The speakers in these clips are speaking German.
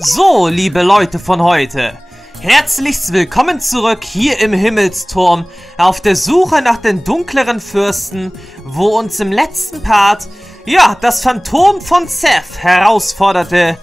So, liebe Leute von heute, herzlichst willkommen zurück hier im Himmelsturm auf der Suche nach den dunkleren Fürsten, wo uns im letzten Part, ja, das Phantom von Seth herausforderte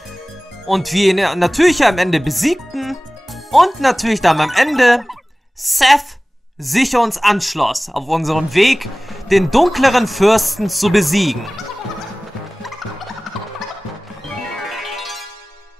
und wir ihn natürlich am Ende besiegten und natürlich dann am Ende Seth sich uns anschloss auf unserem Weg, den dunkleren Fürsten zu besiegen.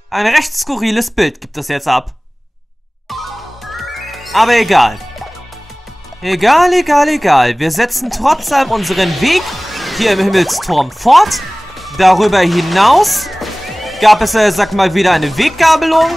Ein recht skurriles Bild gibt es jetzt ab. Aber egal. Egal, egal, egal. Wir setzen trotzdem unseren Weg hier im Himmelsturm fort. Darüber hinaus gab es, äh, sag mal, wieder eine Weggabelung.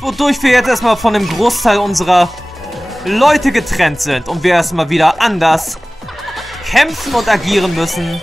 Wodurch wir jetzt erstmal von dem Großteil unserer Leute getrennt sind und wir erstmal wieder anders kämpfen und agieren müssen,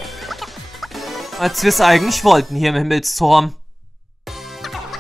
als wir es eigentlich wollten hier im Himmelsturm.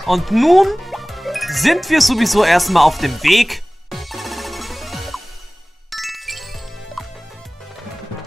Und nun sind wir sowieso erstmal auf dem Weg,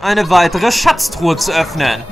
eine weitere Schatztruhe zu öffnen.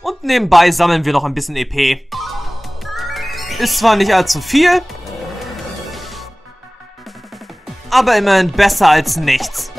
Und nebenbei sammeln wir noch ein bisschen EP. Ist zwar nicht allzu viel, aber immerhin besser als nichts.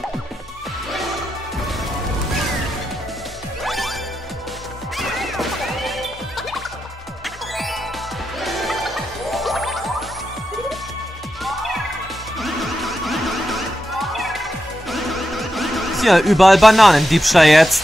Tja, überall Bananendiebstahl jetzt.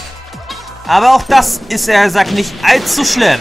Aber auch das ist, er sagt, nicht allzu schlimm.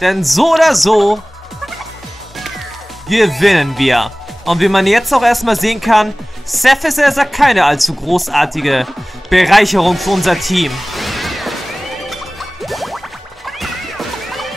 Denn so oder so gewinnen wir. Und wie man jetzt auch erstmal sehen kann, Seth ist, er sagt, keine allzu großartige Bereicherung für unser Team.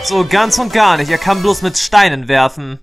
So ganz und gar nicht. Er kann bloß mit Steinen werfen.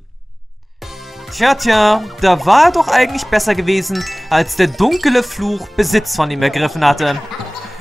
Tja, tja, da war er doch eigentlich besser gewesen, als der dunkle Fluch Besitz von ihm ergriffen hatte.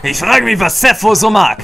Ich frage mich, was Seth wohl so mag.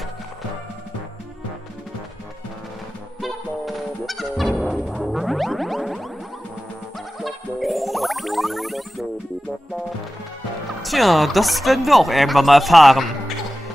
Tja, das werden wir auch irgendwann mal erfahren.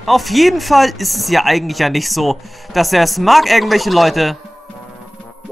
Auf jeden Fall ist es ja eigentlich ja nicht so, dass er es mag, irgendwelche Leute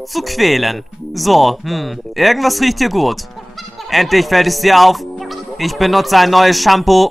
zu quälen. So, hm, irgendwas riecht hier gut. Endlich fällt es dir auf. Ich benutze ein neues Shampoo.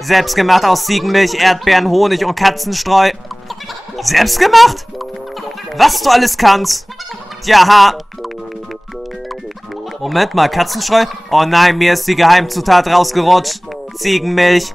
Selbstgemacht aus Ziegenmilch, Erdbeeren, Honig und Katzenstreu. Selbstgemacht? Was du alles kannst. Tja, Moment mal, Katzenstreu? Oh nein, mir ist die Geheimzutat rausgerutscht. Ziegenmilch.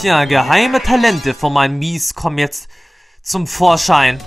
Tja, geheime Talente von meinem Mies kommen jetzt zum Vorschein.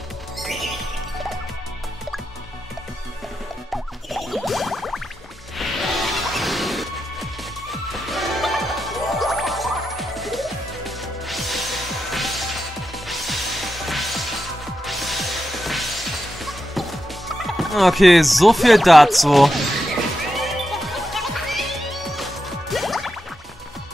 Okay, so viel dazu.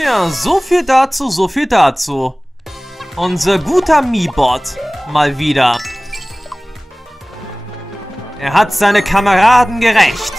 Tja, so viel dazu, so viel dazu. Unser guter Mi-Bot. Mal wieder. Er hat seine Kameraden gerecht.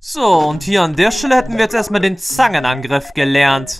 So, und hier an der Stelle hätten wir jetzt erstmal den Zangenangriff gelernt.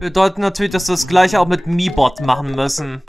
Bedeutet natürlich, dass wir das gleiche auch mit Miibot machen müssen.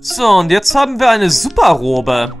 So, und jetzt haben wir eine Superrobe.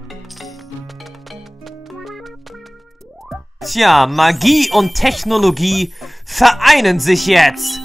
Tja, Magie und Technologie vereinen sich jetzt.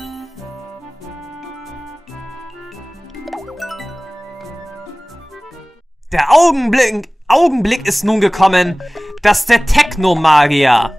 Der Augenblick, Augenblick ist nun gekommen, dass der Technomagier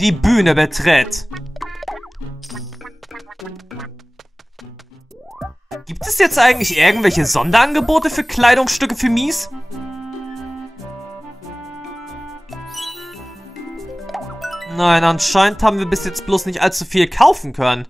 die Bühne betritt. Gibt es jetzt eigentlich irgendwelche Sonderangebote für Kleidungsstücke für Mies? Nein, anscheinend haben wir bis jetzt bloß nicht allzu viel kaufen können.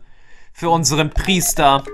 Für unseren Priester.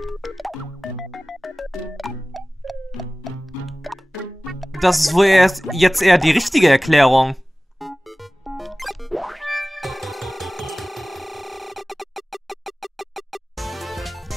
Das ist wohl erst jetzt eher die richtige Erklärung.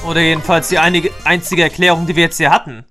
Oder jedenfalls die einige, einzige Erklärung, die wir jetzt hier hatten.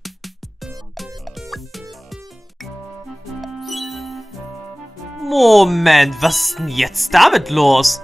Moment, was ist denn jetzt damit los?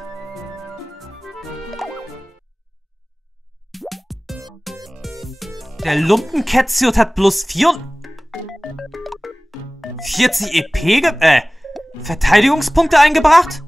Der Lumpen Catsuit hat bloß 4 40 EP äh, Verteidigungspunkte eingebracht?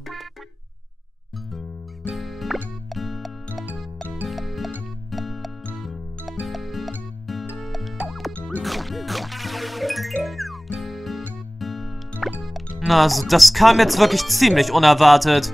Also, das kam jetzt wirklich ziemlich unerwartet.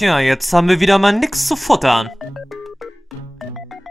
Tja, jetzt haben wir wieder mal nichts zu futtern.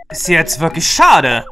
Ist jetzt wirklich schade.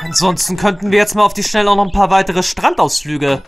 Ansonsten könnten wir jetzt mal auf die Schnelle auch noch ein paar weitere Strandausflüge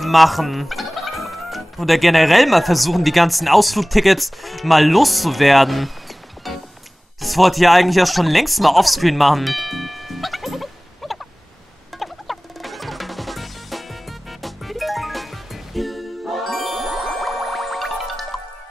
machen. Oder generell mal versuchen, die ganzen Ausflugtickets mal loszuwerden. Das wollte ich ja eigentlich ja schon längst mal offscreen machen.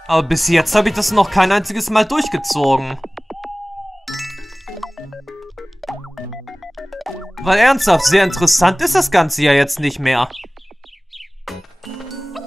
Aber bis jetzt habe ich das noch kein einziges Mal durchgezogen. Weil ernsthaft, sehr interessant ist das Ganze ja jetzt nicht mehr.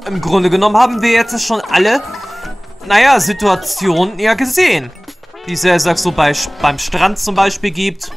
Im Grunde genommen haben wir jetzt schon alle, naja, Situationen ja gesehen. Die es ja so bei, beim Strand zum Beispiel gibt.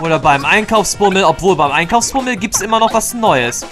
Oder beim Einkaufsbummel, obwohl beim Einkaufsbummel gibt es immer noch was Neues.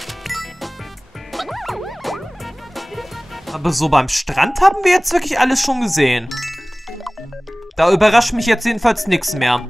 Aber so beim Strand haben wir jetzt wirklich alles schon gesehen. Da überrascht mich jetzt jedenfalls nichts mehr.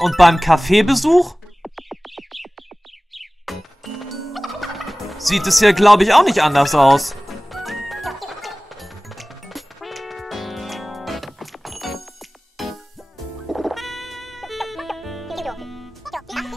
Und beim Kaffeebesuch? Sieht es hier, glaube ich, auch nicht anders aus.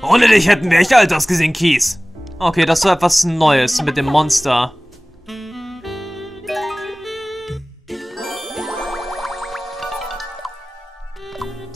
Ohne dich hätten wir echt alt ausgesehen, Kies. Okay, das war etwas Neues mit dem Monster.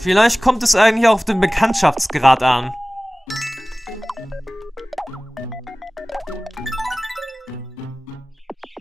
Vielleicht kommt es eigentlich auf den Bekanntschaftsgrad an.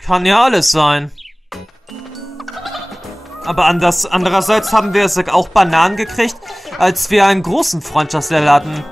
Kann ja alles sein. Aber anders, andererseits haben wir auch Bananen gekriegt, als wir einen großen Freundschaftslevel hatten.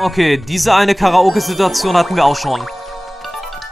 Okay, diese eine Karaoke-Situation hatten wir auch schon.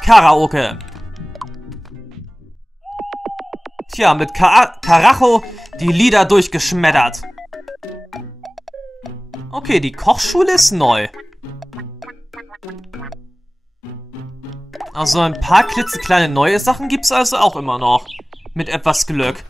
Karaoke. Tja, mit Ka Karacho die Lieder durchgeschmettert. Okay, die Kochschule ist neu. Also ein paar klitzekleine neue Sachen gibt es also auch immer noch. Mit etwas Glück.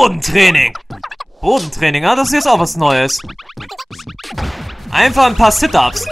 Bodentraining. Bodentraining, ah, das ist jetzt auch was Neues. Einfach ein paar Sit-Ups.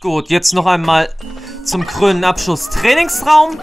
Gut, jetzt noch einmal zum grünen Abschluss Trainingsraum.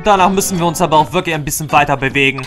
Und danach müssen wir uns aber auch wirklich ein bisschen weiter bewegen.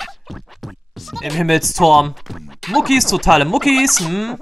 Im Himmelsturm. Muckis, totale Muckis. Hm.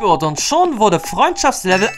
Gut, und schon wurde Freundschaftslevel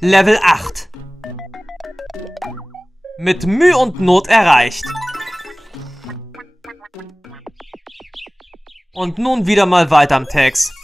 Level 8 mit Mühe und Not erreicht. Und nun wieder mal weiter am Text.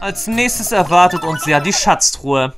Als nächstes erwartet uns ja die Schatztruhe.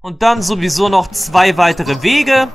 Und dann sowieso noch zwei weitere Wege.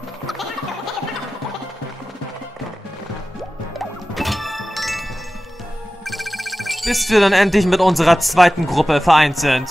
Bis wir dann endlich mit unserer zweiten Gruppe vereint sind.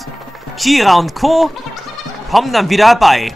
Kira und Co. kommen dann wieder bei.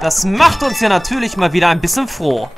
Das macht uns ja natürlich mal wieder ein bisschen froh.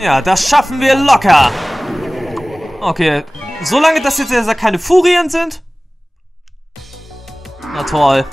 Ja, das schaffen wir locker. Okay, solange das jetzt ja keine Furien sind. Na toll.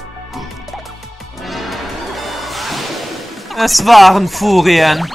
Es waren Furien.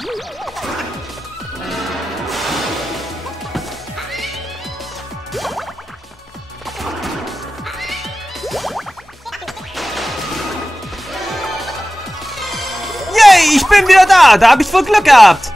ich bin wieder da. Da habe ich wohl Glück gehabt.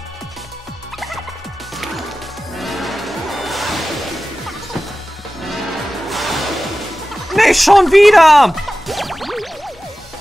Nicht schon wieder.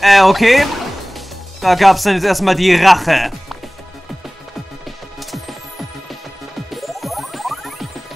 Äh, okay. Da gab es dann jetzt erstmal die Rache.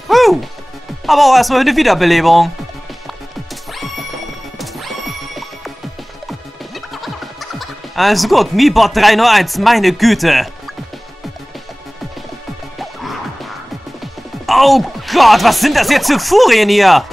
Huh. Aber auch erstmal eine Wiederbelebung. Also gut, MiBot 301, meine Güte. Oh Gott, was sind das jetzt für Furien hier?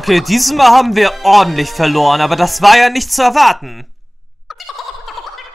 Okay, dieses Mal haben wir ordentlich verloren, aber das war ja nicht zu erwarten.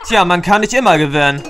Tja, man kann nicht immer gewinnen.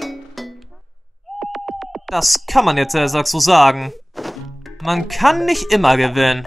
Das kann man jetzt ehrlich gesagt so sagen. Man kann nicht immer gewinnen.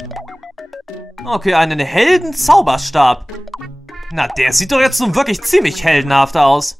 Okay, einen Helden-Zauberstab. Na, der sieht doch jetzt nun wirklich ziemlich heldenhaft aus.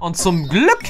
Und zum Glück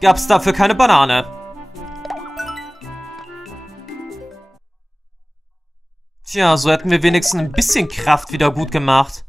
gab es dafür keine Banane. Tja, so hätten wir wenigstens ein bisschen Kraft wieder gut gemacht.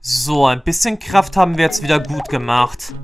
So, ein bisschen Kraft haben wir jetzt wieder gut gemacht.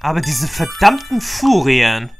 Aber diese verdammten Furien...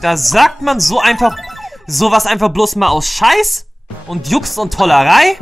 Da sagt man so einfach sowas einfach bloß mal aus Scheiß und Jux und Tollerei.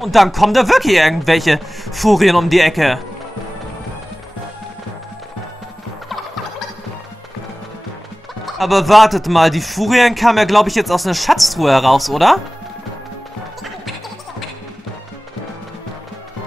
Und dann kommen da wirklich irgendwelche Furien um die Ecke. Aber wartet mal, die Furien kamen ja, glaube ich, jetzt aus einer Schatztruhe heraus, oder?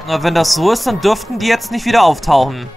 Na, wenn das so ist, dann dürften die jetzt nicht wieder auftauchen.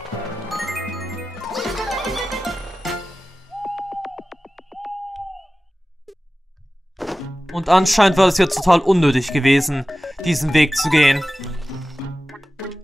Anscheinend war es ja total unnötig gewesen, diesen Weg zu gehen.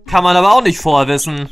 Kann man aber auch nicht vorher wissen.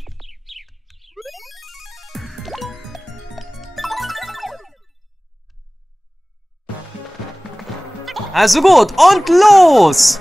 Also gut, und los!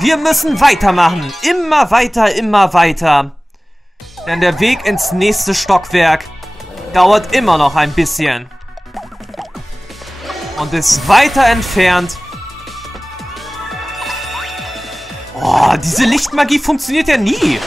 Wir müssen weitermachen. Immer weiter, immer weiter. Denn der Weg ins nächste Stockwerk dauert immer noch ein bisschen. Und ist weiter entfernt Oh, diese Lichtmagie funktioniert ja nie.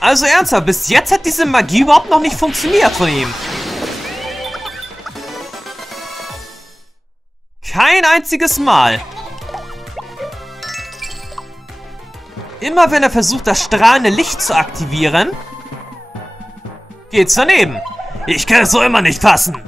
Also ernsthaft, bis jetzt hat diese Magie überhaupt noch nicht funktioniert von ihm. Kein einziges Mal. Immer wenn er versucht, das strahlende Licht zu aktivieren, geht's daneben. Ich kann es so immer nicht fassen.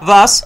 Was?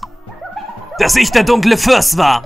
dass ich der dunkle Fürst war.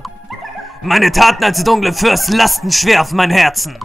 Meine Taten als dunkle Fürst lasten schwer auf mein Herzen.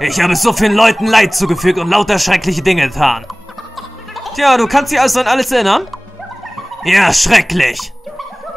Ich habe so vielen Leuten Leid zugefügt und lauter schreckliche Dinge getan. Tja, du kannst dich also an alles erinnern? Ja, schrecklich.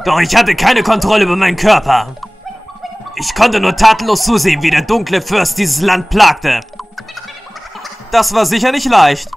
Doch ich hatte keine Kontrolle über meinen Körper. Ich konnte nur tatenlos zusehen, wie der dunkle Fürst dieses Land plagte. Das war sicher nicht leicht.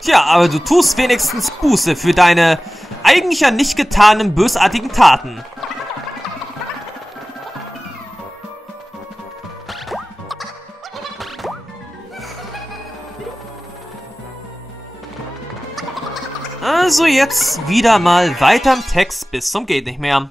Tja, aber du tust wenigstens Buße für deine eigentlich ja nicht getanen bösartigen Taten. Also jetzt wieder mal weiter im Text bis zum geht nicht mehr.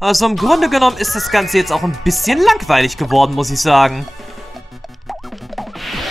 Also im Grunde genommen ist das Ganze jetzt auch ein bisschen langweilig geworden, muss ich sagen.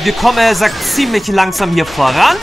Wir kommen, er sagt, ziemlich langsam hier voran.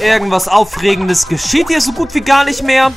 Irgendwas Aufregendes geschieht hier so gut wie gar nicht mehr.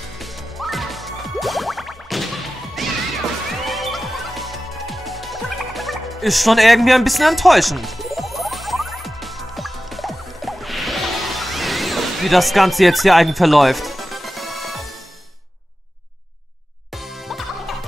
Ist schon irgendwie ein bisschen enttäuschend. wie das Ganze jetzt hier eigentlich verläuft.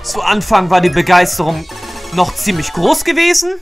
Zu Anfang war die Begeisterung noch ziemlich groß gewesen.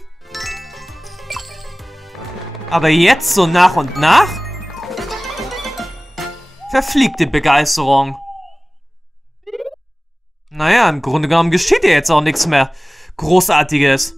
Aber jetzt so nach und nach verfliegt die Begeisterung. Naja, im Grunde genommen geschieht ja jetzt auch nichts mehr Großartiges.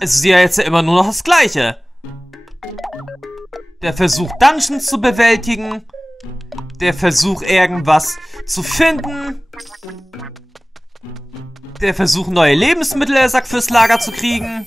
Es ist ja jetzt immer nur noch das Gleiche. Der Versuch, Dungeons zu bewältigen. Der Versuch, irgendwas zu finden. Der Versuch, neue Lebensmittel, er sagt, fürs Lager zu kriegen.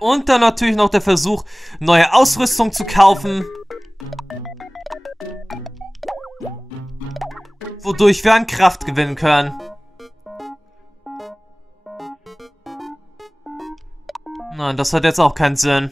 Und dann natürlich noch der Versuch, neue Ausrüstung zu kaufen. Wodurch wir an Kraft gewinnen können. Nein, das hat jetzt auch keinen Sinn.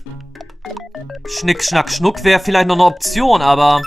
Schnick, schnack, schnuck wäre vielleicht noch eine Option, aber...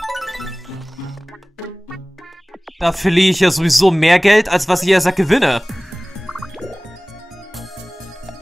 Da verliere ich ja sowieso mehr Geld, als was ich erst gewinne.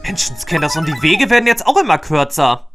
Menschenskinders und die Wege werden jetzt auch immer kürzer.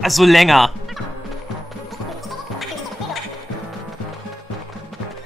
Also länger.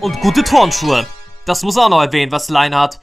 Und gute Turnschuhe. Das muss auch noch erwähnen, was Line hat.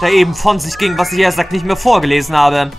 Da eben von sich ging, was ich erst nicht mehr vorgelesen habe.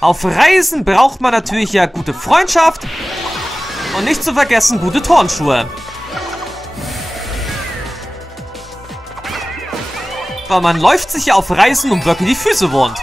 Auf Reisen braucht man natürlich ja gute Freundschaft und nicht zu vergessen gute Turnschuhe. Weil man läuft sich ja auf Reisen um wirklich die Füße wund.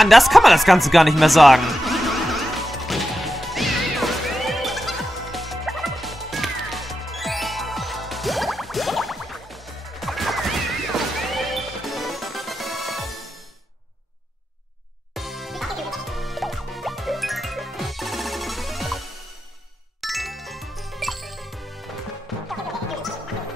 Anders kann man das Ganze gar nicht mehr sagen.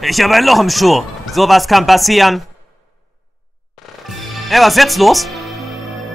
Ich habe ein Loch im Schuh. Sowas kann passieren. Ey, was ist jetzt los?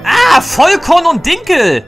Ah, Vollkorn und Dinkel.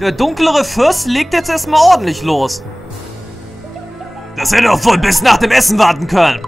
Der dunklere Fürst legt jetzt erstmal ordentlich los. Das hätte doch wohl bis nach dem Essen warten können.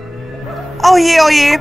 Oh je, oh je.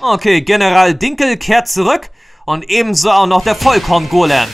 Okay, General Dinkel kehrt zurück und ebenso auch noch der Vollkorn-Golem.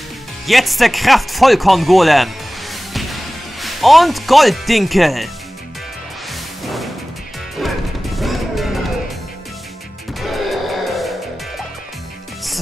Jetzt der Kraft-Vollkorn-Golem. Und Golddinkel.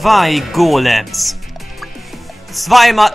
Zwei Golems. Zweimal.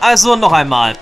Also noch einmal.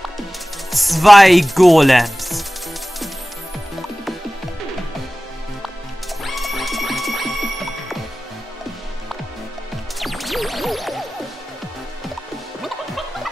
Zwei Golems.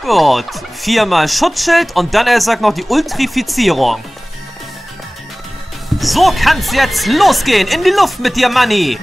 Gut. Viermal Schutzschild und dann er sagt noch die Ultrifizierung. So kann's jetzt losgehen. In die Luft mit dir, Manni.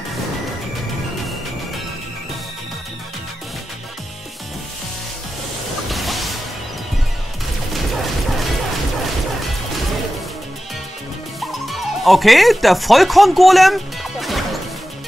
Okay, der Vollkorn-Golem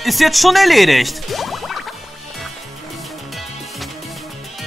ist jetzt schon erledigt.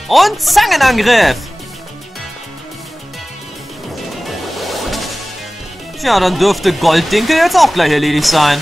Und Zangenangriff. Tja, dann dürfte Golddinkel jetzt auch gleich erledigt sein.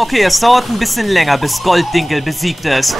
Okay, es dauert ein bisschen länger, bis Golddinkel besiegt ist.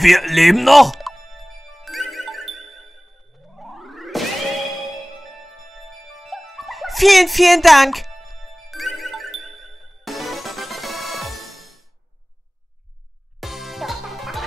Wir leben noch? Vielen, vielen Dank.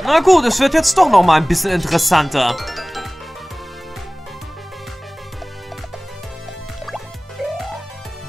Na gut, es wird jetzt doch noch mal ein bisschen interessanter.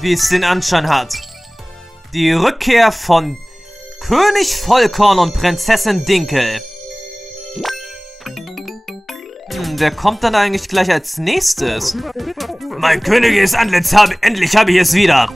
Wie es den Anschein hat. Die Rückkehr von König Vollkorn und Prinzessin Dinkel. Hm, wer kommt dann eigentlich gleich als nächstes? Mein königliches Antlitz, hab, endlich habe ich es wieder.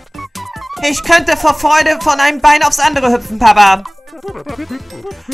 Ich könnte vor Freude von einem Bein aufs andere hüpfen, Papa.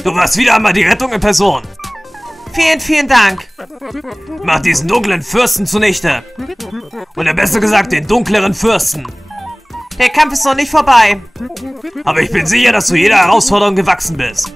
Du warst wieder einmal die Rettung in Person. Vielen, vielen Dank. Mach diesen dunklen Fürsten zunichte. Oder besser gesagt, den dunkleren Fürsten. Der Kampf ist noch nicht vorbei. Aber ich bin sicher, dass du jeder Herausforderung gewachsen bist.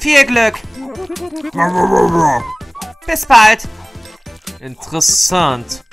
Viel Glück. Bis bald. Interessant.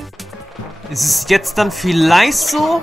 Ist es jetzt dann vielleicht so,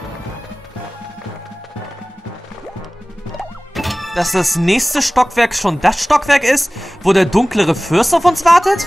dass das nächste Stockwerk schon das Stockwerk ist, wo der dunklere Fürst auf uns wartet?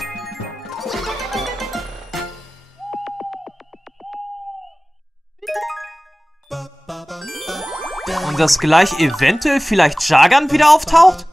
Und dass gleich eventuell vielleicht Jagan wieder auftaucht?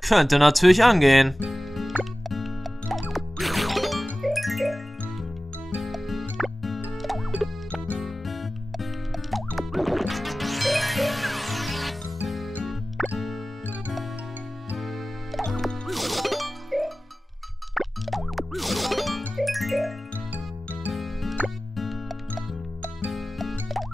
Könnte natürlich angehen.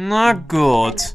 Na gut.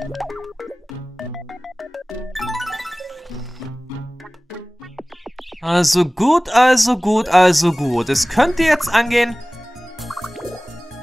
Also gut, also gut, also gut. Es könnte jetzt angehen...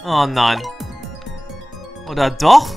Oh nein. Oder doch?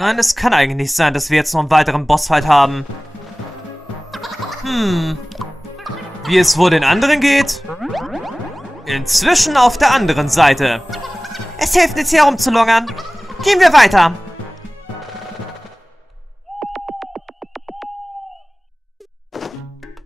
Nein, es kann eigentlich nicht sein, dass wir jetzt noch einen weiteren Bossfight haben. Hm. Wie es wohl den anderen geht? Inzwischen auf der anderen Seite. Es hilft nichts hier rumzulungern. Gehen wir weiter.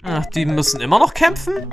Ach, die müssen immer noch kämpfen?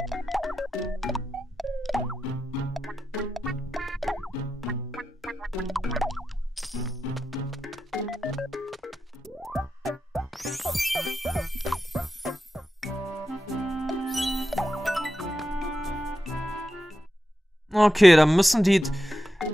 Okay, dann müssen die,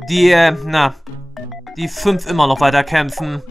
die, äh, na, die fünf immer noch weiter kämpfen.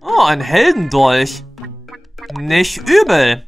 Oh, ein Heldendolch. Nicht übel.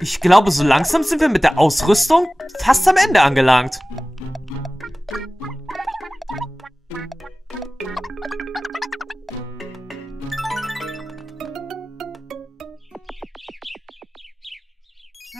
Ich glaube, so langsam sind wir mit der Ausrüstung fast am Ende angelangt.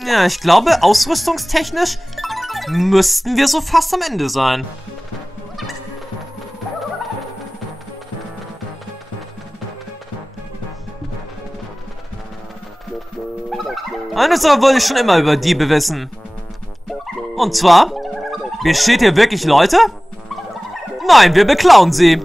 Ja, ich glaube, ausrüstungstechnisch müssten wir so fast am Ende sein. Eines aber wollte ich schon immer über Diebe wissen. Und zwar, besteht hier wirklich Leute? Nein, wir beklauen sie.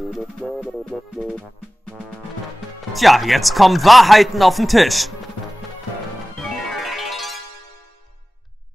Tja, jetzt kommen Wahrheiten auf den Tisch.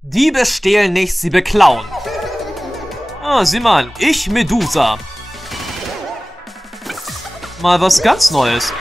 Diebe stehlen nicht, sie beklauen. Ah, sieh mal, ich Medusa. Mal was ganz Neues.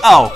Au.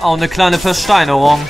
Auch eine kleine Versteinerung.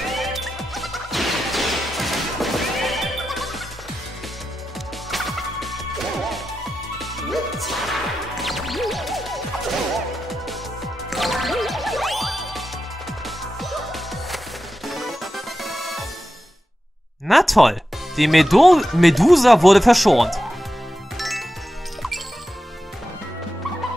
Na toll, die Medu Medusa wurde verschont.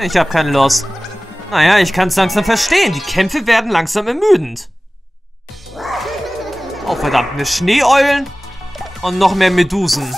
Ich habe keine Lust. Naja, ich kann es langsam verstehen. Die Kämpfe werden langsam ermüdend. Oh, verdammt. Eine Schneeeulen und noch mehr Medusen.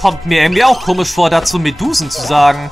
Kommt mir irgendwie auch komisch vor, dazu Medusen zu sagen.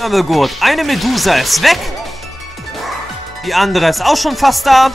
Aber gut, eine Medusa ist weg. Die andere ist auch schon fast da.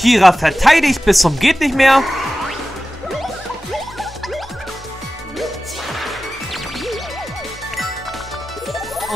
Kira verteidigt bis zum geht nicht mehr.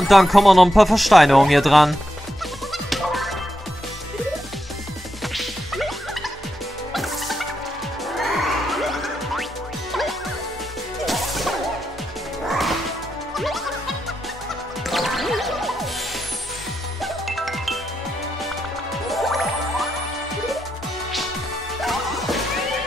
Und dann kommen auch noch ein paar Versteinerungen hier dran.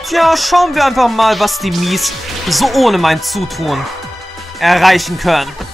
Tja, schauen wir einfach mal, was die Mies so ohne mein Zutun erreichen können.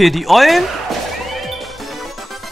Okay, die Eulen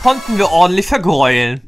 konnten wir ordentlich vergräulen.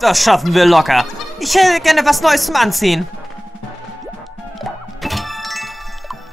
Das schaffen wir locker. Ich hätte gerne was Neues zum Anziehen.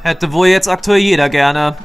Hätte wohl jetzt aktuell jeder gerne.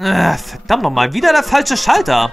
Äh, verdammt nochmal, wieder der falsche Schalter.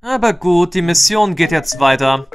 Aber gut, die Mission geht jetzt weiter.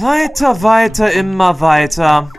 Weiter, weiter, immer weiter.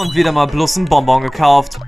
Und wieder mal bloß ein Bonbon gekauft.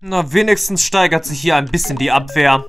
Na, wenigstens steigert sich hier ein bisschen die Abwehr.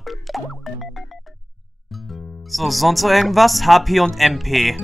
So, sonst noch irgendwas? HP und MP.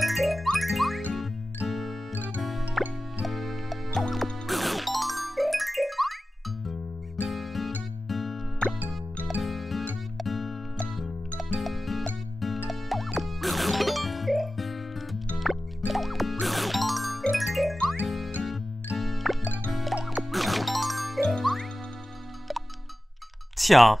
Tja.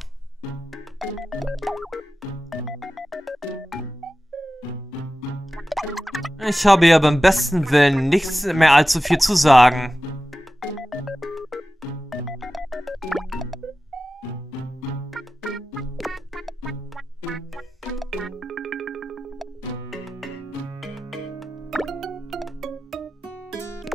Ich habe ja beim besten Willen nichts mehr allzu viel zu sagen.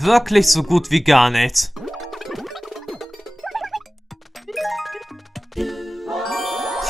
Wirklich so gut wie gar nichts.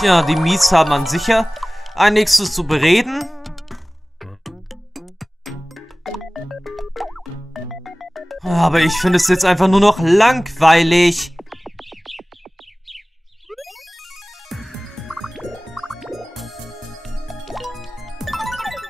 Tja, die Mies haben an sicher einiges zu bereden. Aber ich finde es jetzt einfach nur noch langweilig.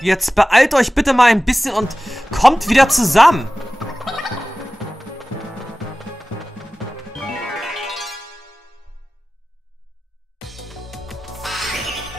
Jetzt beeilt euch bitte mal ein bisschen und kommt wieder zusammen.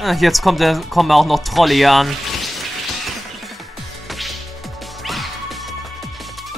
Ah, jetzt kommt der, kommen auch noch Trolley an.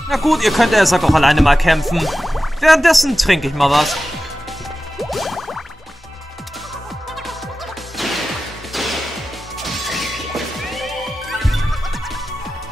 Na gut, ihr könnt erst auch alleine mal kämpfen. Währenddessen trinke ich mal was.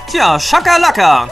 Tja, Schakalaka.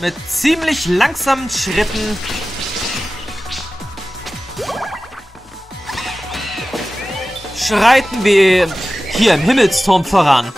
Mit ziemlich langsamen Schritten schreiten wir hier im Himmelsturm voran.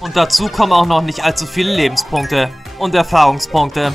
Und dazu kommen auch noch nicht allzu viele Lebenspunkte und Erfahrungspunkte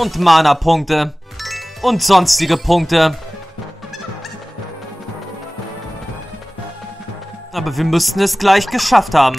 und Mana-Punkte und sonstige Punkte. Aber wir müssten es gleich geschafft haben.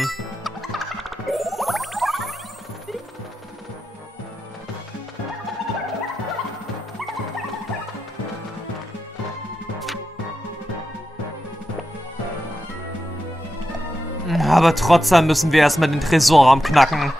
Trotzdem müssen wir erstmal den Tresorraum knacken.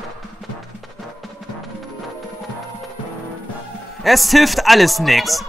Es hilft alles nichts.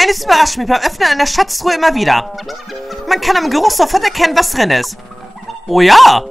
Eines überrascht mich beim Öffnen einer Schatztruhe immer wieder. Man kann am Geruch sofort erkennen, was drin ist. Oh ja!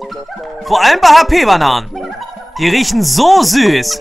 Vor allem bei HP-Bananen. Die riechen so süß.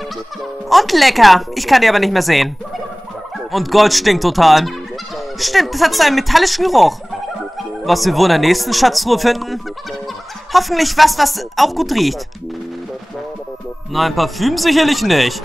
Und lecker. Ich kann die aber nicht mehr sehen. Und Gold stinkt total. Stimmt, das hat so einen metallischen Geruch. Was wir wohl in der nächsten Schatztruhe finden? Hoffentlich was, was auch gut riecht. Nein, Parfüm sicherlich nicht.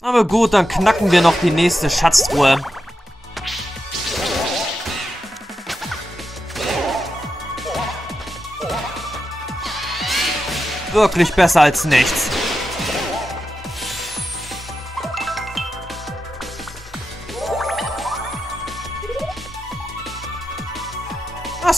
Aber gut, dann knacken wir noch die nächste Schatztruhe. Wirklich besser als nichts.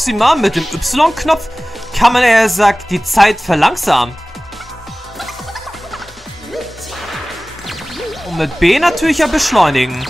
Ach, sieh mal, mit dem Y-Knopf kann man eher gesagt die Zeit verlangsamen. Und mit B natürlich ja beschleunigen.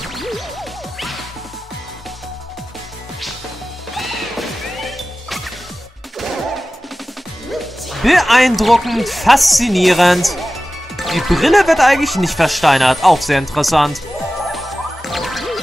Beeindruckend, faszinierend. Die Brille wird eigentlich nicht versteinert. Auch sehr interessant.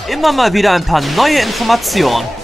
Immer mal wieder ein paar neue Informationen.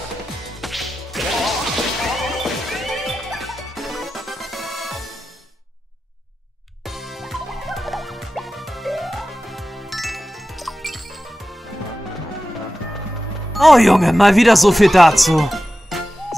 Oh Junge, mal wieder so viel dazu.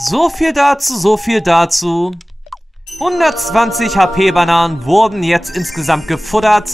So viel dazu, so viel dazu. 120 HP-Bananen wurden jetzt insgesamt gefuttert.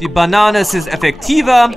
Die Banane ist jetzt effektiver.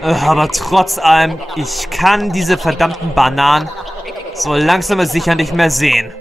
Äh, aber trotz allem, ich kann diese verdammten Bananen so langsam sicher nicht mehr sehen.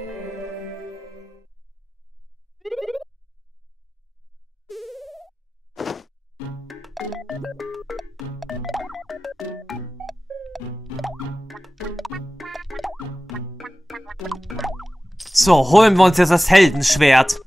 So, holen wir uns jetzt das Heldenschwert.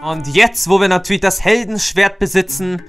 Und jetzt, wo wir natürlich das Heldenschwert besitzen,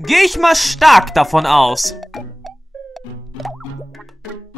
gehe ich mal stark davon aus,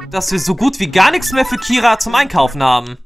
dass wir so gut wie gar nichts mehr für Kira zum Einkaufen haben.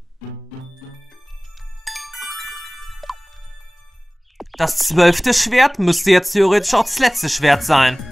Das zwölfte Schwert müsste jetzt theoretisch auch das letzte Schwert sein.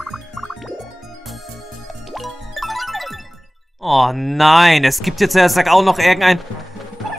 Oh nein, es gibt jetzt erst auch noch irgendein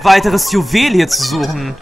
weiteres Juwel hier zu suchen.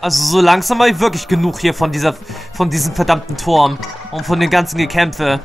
Also so langsam habe ich wirklich genug hier von dieser, von diesem verdammten Turm und von den ganzen Gekämpfe.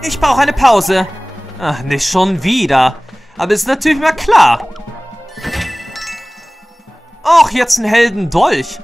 Ich brauche eine Pause. Ach, nicht schon wieder. Aber ist natürlich mal klar. Och, jetzt ein Heldendolch.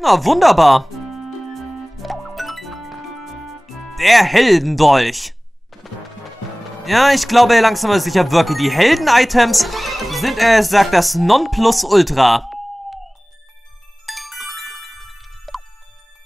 Na, wunderbar. Der Heldendolch. Ja, ich glaube langsam aber sicher wirklich. Die Helden-Items sind, er sagt das Nonplusultra.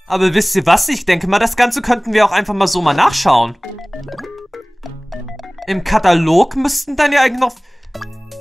Aber wisst ihr was? Ich denke mal, das Ganze könnten wir auch einfach mal so mal nachschauen. Im Katalog müssten dann ja eigentlich noch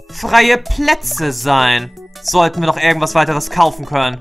freie Plätze sein. Sollten wir noch irgendwas weiteres kaufen können.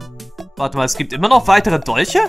Warte mal, es gibt immer noch weitere Dolche?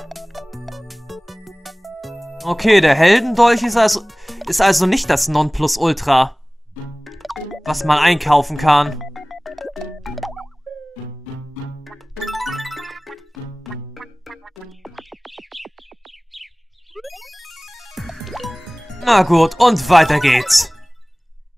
Okay, der Heldendolch ist also, ist also nicht das Nonplusultra, was man einkaufen kann. Na gut, und weiter geht's.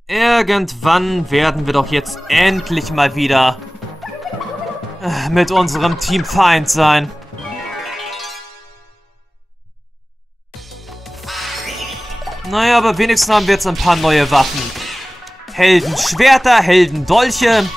Irgendwann werden wir doch jetzt endlich mal wieder äh, mit unserem Team Feind sein. Naja, aber wenigstens haben wir jetzt ein paar neue Waffen. Heldenschwerter, Heldendolche.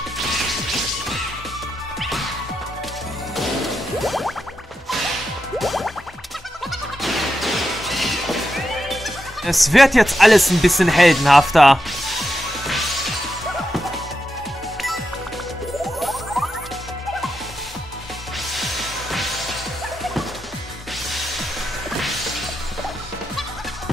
Es wird jetzt alles ein bisschen heldenhafter.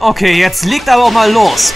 Okay, jetzt liegt aber auch mal los.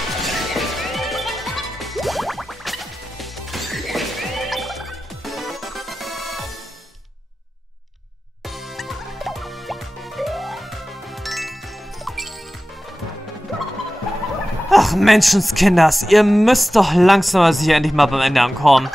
Ach, Menschenskinders, ihr müsst doch langsam mal sicher endlich mal beim Ende ankommen.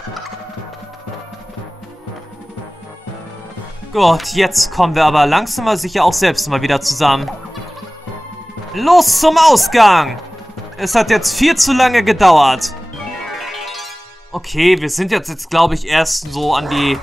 Gut, jetzt kommen wir aber langsam mal sicher auch selbst mal wieder zusammen. Los zum Ausgang! Es hat jetzt viel zu lange gedauert. Okay, wir sind jetzt, jetzt glaube ich, erst so an die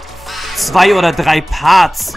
zwei oder drei Parts.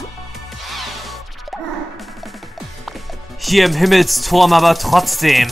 Hier im Himmelsturm, aber trotzdem.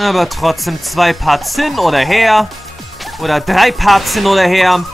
Aber trotzdem zwei Parts hin oder her. Oder drei Parts hin oder her.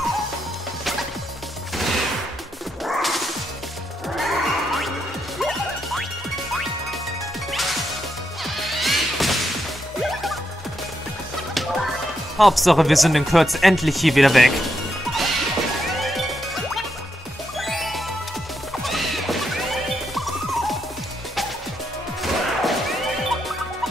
Hauptsache, wir sind in Kürze endlich hier wieder weg.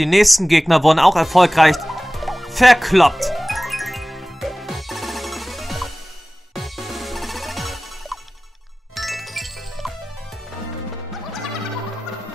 Die nächsten Gegner wurden auch erfolgreich verkloppt.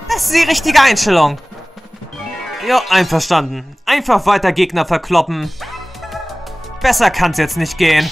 Das ist die richtige Einstellung. Ja, einverstanden. Einfach weiter Gegner verkloppen. Besser kann es jetzt nicht gehen.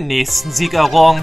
Den nächsten Sieg errungen.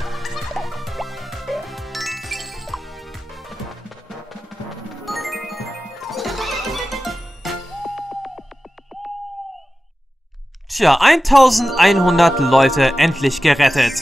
Tja, 1100 Leute endlich gerettet.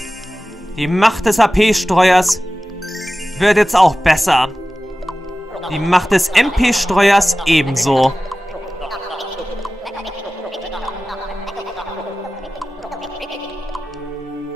Die Macht des AP-Streuers wird jetzt auch besser. Die Macht des MP-Streuers ebenso.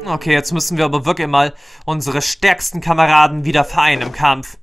Okay, jetzt müssen wir aber wirklich mal unsere stärksten Kameraden wieder vereinen im Kampf.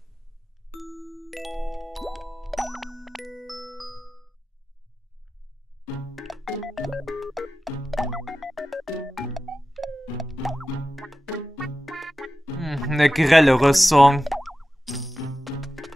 Hm, eine grelle Rüstung.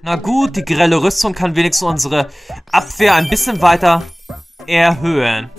Na gut, die grelle Rüstung kann wenigstens unsere Abwehr ein bisschen weiter erhöhen.